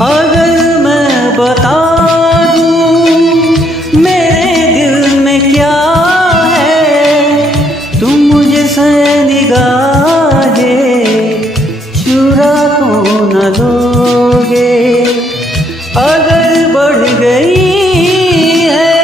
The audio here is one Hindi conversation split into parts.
अगर मैं बता दूँ मेरे दिल में क्या है, तुम मुझे से निगाहे चुरा को न लोगे? अगर बढ़ गई है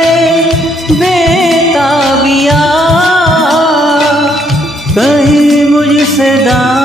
कहीं मुझसे दामन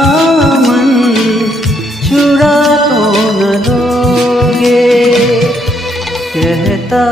कहता